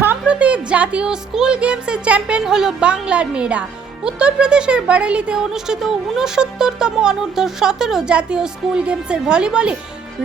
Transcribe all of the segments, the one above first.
সম্প্রতি জাতীয় স্কুল গেমসে চ্যাম্পিয়ন হলো বাংলার মেয়েরা। উত্তরপ্রদেশের বারেলিতে অনুষ্ঠিত উনসত্তরতম অনূর্ধ্ব সতেরো জাতীয় স্কুল গেমসের ভলিবলে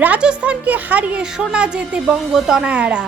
রাজস্থানকে হারিয়ে সোনা জেতে বঙ্গতনায়ারা।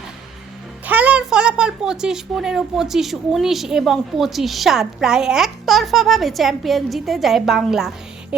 খেলার ফলাফল পঁচিশ, পনেরো, পঁচিশ, উনিশ এবং পঁচিশ, সাত, প্রায় একতরফাভাবে চ্যাম্পিয়ন জিতে যায় বাংলা।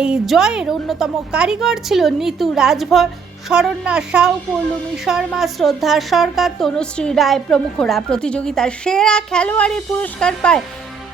এই জয়ের অন্যতম কারিগর ছিল নিতু রাজভর। শরণ্যা সাউ পৌলমী শর্মা, শ্রদ্ধা সরকার, তনুশ্রী রায় প্রমুখরা প্রতিযোগিতার সেরা খেলোয়াড়ের পুরস্কার পায়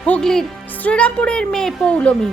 হুগলির শ্রীরামপুরের মেয়ে পৌলমী।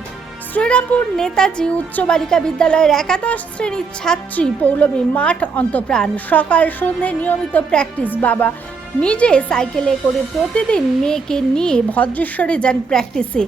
শ্রীরামপুর নেতাজি উচ্চ বালিকা বিদ্যালয়ের একাদশ শ্রেণির ছাত্রী পৌলমী মাঠ অন্তপ্রাণ। সকাল সন্ধে নিয়মিত প্র্যাকটিস, বাবা নিজে সাইকেলে করে প্রতিদিন মেয়েকে নিয়ে ভদ্রেশ্বরে যান প্র্যাকটিসে।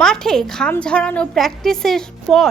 মাঠে ঘাম ঝরানো প্র্যাকটিসের পর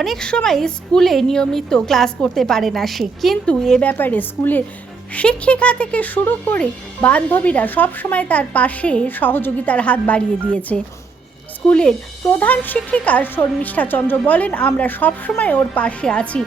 অনেক সময় স্কুলে নিয়মিত ক্লাস করতে পারে না সে। কিন্তু এ ব্যাপারে স্কুলের শিক্ষিকা থেকে শুরু করে বান্ধবীরা সবসময় তার পাশে সহযোগিতার হাত বাড়িয়ে দিয়েছে। স্কুলের প্রধান শিক্ষিকা শর্মিষ্ঠা চন্দ্র বলেন, আমরা সবসময় ওর পাশে আছি।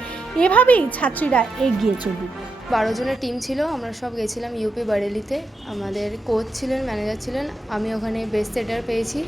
এভাবেই ছাত্রীরা এগিয়ে চলুক। বারো জনের টিম ছিল, আমরা সব গেছিলাম ইউপি বারেলিতে। আমাদের কোচ ছিলেন, ম্যানেজার ছিলেন, আমি ওখানে বেস্ট সেটার পেয়েছি।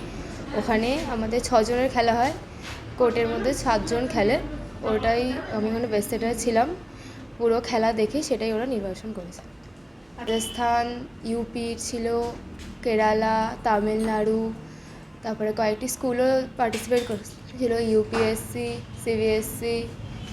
ওখানে আমাদের ছজনের খেলা হয়। কোর্টের মধ্যে সাতজন খেলে ওটাই আমি ওখানে বেস্ট সেটার ছিলাম। পুরো খেলা দেখে সেটাই ওরা নির্বাচন করেছে। রাজস্থান ইউপি ছিল কেরালা তামিলনাড়ু তারপরে কয়েকটি স্কুলও পার্টিসিপেট করেছিল ইউপিএসসি সিবিএসসি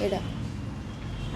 এরা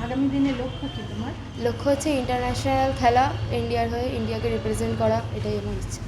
আগামী দিনে লক্ষ্য কি তোমার? লক্ষ্য হচ্ছে ইন্টারন্যাশনাল খেলা ইন্ডিয়ার হয়ে ইন্ডিয়াকে রিপ্রেজেন্ট করা এটাই আমার ইচ্ছা।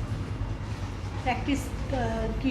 প্র্যাকটিস কি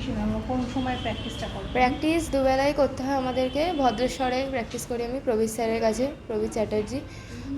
কোন সময় প্র্যাকটিসটা করবে? প্র্যাকটিস দুবেলাই করতে হয় আমাদেরকে। ভদ্রেশ্বরে প্র্যাকটিস করি আমি প্রবীর স্যারের কাছে প্রবীর চ্যাটার্জি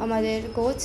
আমাদের কোচ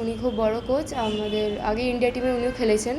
উনি খুব বড় কোচ আমাদের আগে ইন্ডিয়া টিমে উনিও খেলেছেন।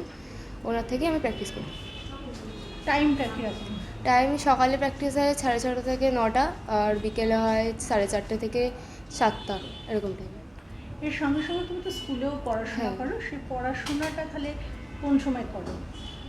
ওনার থেকে আমি প্র্যাকটিস করি। টাইমটা কীরকম টাইম সকালে প্র্যাকটিস হয় সাড়ে ছটা থেকে নটা আর বিকেলে হয় সাড়ে চারটে থেকে সাতটা এরকম টাইম এর সঙ্গে সঙ্গে তুমি তো স্কুলেও পড়াশোনা হ্যাঁ। করো। সেই পড়াশোনাটা তাহলে কোন সময় করো?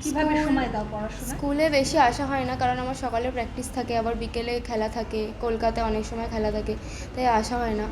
কীভাবে সময় দাও পড়াশোনা স্কুলে বেশি আসা হয় না কারণ আমার সকালে প্র্যাকটিস থাকে আবার বিকেলে খেলা থাকে কলকাতায় অনেক সময় খেলা থাকে তাই আসা হয় না।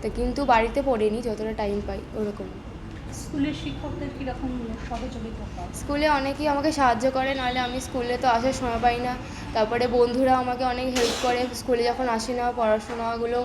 তা কিন্তু বাড়িতে পড়িনি যতটা টাইম পাই ওরকম। স্কুলের শিক্ষকদের কীরকম সহযোগিতা পাও? স্কুলে অনেকেই আমাকে সাহায্য করে নাহলে আমি স্কুলে তো আসার সময় পাই না। তারপরে বন্ধুরা আমাকে অনেক হেল্প করে স্কুলে যখন আসি না পড়াশোনাগুলো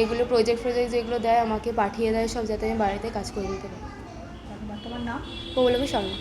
এগুলো প্রজেক্ট ফ্রজেক্ট যেগুলো দেয় আমাকে পাঠিয়ে দেয় সব যাতে আমি বাড়িতে কাজ করে দিতে পারি। তোমার নাম? পৌলমী শর্মা।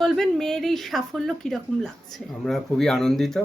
বলবেন মেয়ের এই সাফল্য কীরকম লাগছে? আমরা খুবই আনন্দিত।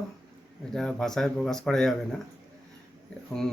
এটা ভাষায় প্রকাশ করা যাবে না। এবং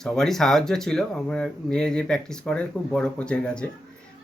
সবারই সাহায্য ছিল। আমরা মেয়ে যে প্র্যাকটিস করে, খুব বড় কোচের কাছে।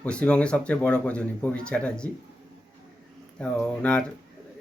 পশ্চিমবঙ্গের সবচেয়ে বড় কোচ উনি প্রবীর চ্যাটার্জি। তা ওনার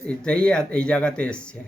এটাই এই জায়গাতে এসছে।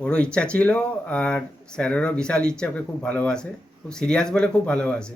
ওরও ইচ্ছা ছিল, আর স্যারেরও বিশাল ইচ্ছা, ওকে খুব ভালোবাসে। খুব সিরিয়াস বলে খুব ভালোবাসে।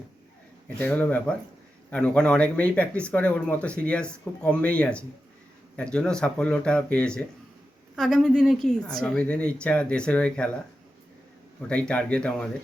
এটাই হলো ব্যাপার। কারণ ওখানে অনেক মেয়েই প্র্যাকটিস করে, ওর মতো সিরিয়াস খুব কম মেয়েই আছে। এর জন্য সাফল্যটা পেয়েছে। আগামী দিনে কি ইচ্ছে? আগামী দিনে ইচ্ছা দেশের হয়ে খেলা ওটাই টার্গেট আমাদের।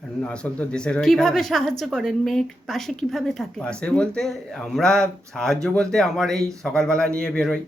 কারণ আসল তো দেশের হয়ে কীভাবে সাহায্য করেন? মেয়ে পাশে কীভাবে থাকে? পাশে বলতে আমরা সাহায্য বলতে আমার এই সকালবেলা নিয়ে বেরোই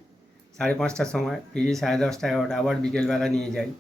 সাড়ে পাঁচটার সময় ফিরি সাড়ে দশটা এগারোটা আবার বিকেলবেলা নিয়ে যাই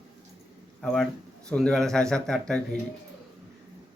আবার সন্ধ্যেবেলা সাড়ে সাতটা আটটায় ফিরি।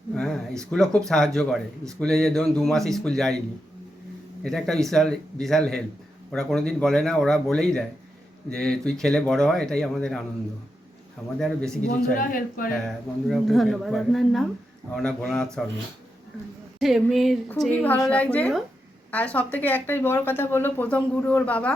হ্যাঁ স্কুলও খুব সাহায্য করে। স্কুলে যে ধরুন দু মাস স্কুল যায়নি। এটা একটা বিশাল বিশাল হেল্প ওরা কোনো দিন বলে না ওরা বলেই দেয় যে তুই খেলে বড় হয় এটাই আমাদের আনন্দ। আমাদের আর বেশি কিছু চাই। হ্যাঁ বন্ধুরা ধন্যবাদ। আপনার নাম? আমার নাম ভোলানাথ শর্মা। মেয়ের খুবই ভালো লাগছে। আর সব থেকে একটাই বড় কথা বলল প্রথম গুরু ওর বাবা।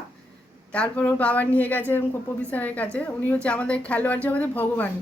তারপর ওর বাবা নিয়ে গেছে কবি স্যারের কাছে। উনি হচ্ছে আমাদের খেলোয়াড় জগতে ভগবান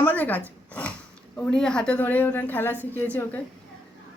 আমাদের কাছে। উনি হাতে ধরে ওনার খেলা শিখিয়েছে ওকে।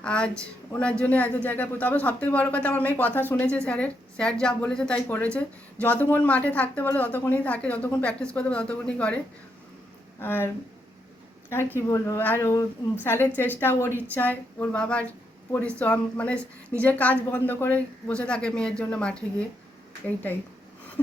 আজ ওনার জন্য এত জায়গা পৌ- তবে সব থেকে বড় কথা আমার মেয়ে কথা শুনেছে স্যারের। স্যার যা বলেছে তাই করেছে। যতক্ষণ মাঠে থাকতে বলে ততক্ষণই থাকে যতক্ষণ প্র্যাকটিস করতে বলে ততক্ষণই করে। আর আর কি বলব? আর ও স্যারের চেষ্টা ওর ইচ্ছায় ওর বাবার পরিশ্রম মানে নিজের কাজ বন্ধ করে বসে থাকে মেয়ের জন্য মাঠে গিয়ে। এইটাই।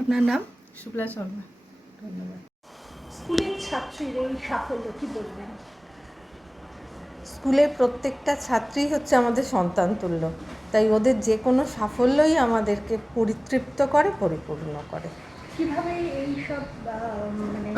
আপনার নাম? শুক্লা শর্মা। ধন্যবাদ। স্কুলের ছাত্রীর এই সাফল্য কি বলবেন? স্কুলের প্রত্যেকটা ছাত্রী হচ্ছে আমাদের সন্তান তুল্য তাই ওদের যে কোনো সাফল্যই আমাদেরকে পরিতৃপ্ত করে পরিপূর্ণ করে। কীভাবে এই সব মানে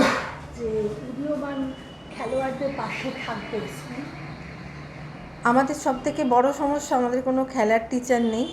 যে উদীয়মান খেলোয়াড়দের পাশে থাকবে আমাদের সব থেকে বড় সমস্যা আমাদের কোনো খেলার টিচার নেই।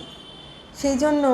সেই জন্য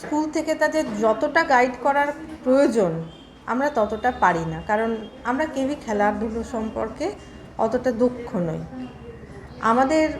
স্কুল থেকে তাদের যতটা গাইড করার প্রয়োজন আমরা ততটা পারি না। কারণ আমরা কেউই খেলাধুলো সম্পর্কে অতটা দক্ষ নই। আমাদের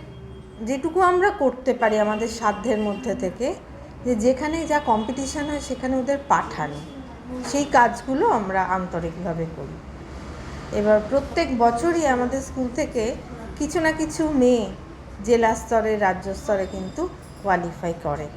যেটুকু আমরা করতে পারি আমাদের সাধ্যের মধ্যে থেকে যে যেখানে যা কম্পিটিশান হয় সেখানে ওদের পাঠানো। সেই কাজগুলো আমরা আন্তরিকভাবে করি। এবার প্রত্যেক বছরই আমাদের স্কুল থেকে কিছু না কিছু মেয়ে জেলা স্তরে রাজ্য স্তরে কিন্তু কোয়ালিফাই করে।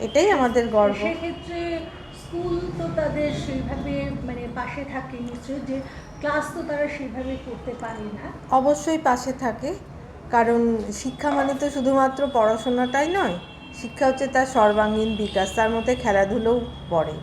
এটাই আমাদের গর্ব। সেক্ষেত্রে স্কুল তো তাদের সেইভাবে মানে পাশে থাকে নিশ্চয়ই যে ক্লাস তো তারা সেভাবে করতে পারে না। অবশ্যই পাশে থাকে, কারণ শিক্ষা মানে তো শুধুমাত্র পড়াশোনাটাই নয়, শিক্ষা হচ্ছে তার সর্বাঙ্গীন বিকাশ, তার মধ্যে খেলাধুলোও পড়ে।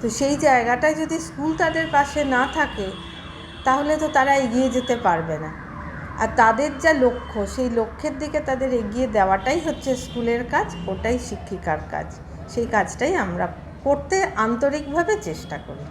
তো সেই জায়গাটায় যদি স্কুল তাদের পাশে না থাকে, তাহলে তো তারা এগিয়ে যেতে পারবে না। আর তাদের যা লক্ষ্য, সেই লক্ষ্যের দিকে তাদের এগিয়ে দেওয়াটাই হচ্ছে স্কুলের কাজ, ওটাই শিক্ষিকার কাজ। সেই কাজটাই আমরা করতে আন্তরিকভাবে চেষ্টা করি।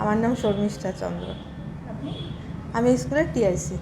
আমার নাম শর্মিষ্ঠা চন্দ্র। আমি স্কুলের টিআইসি।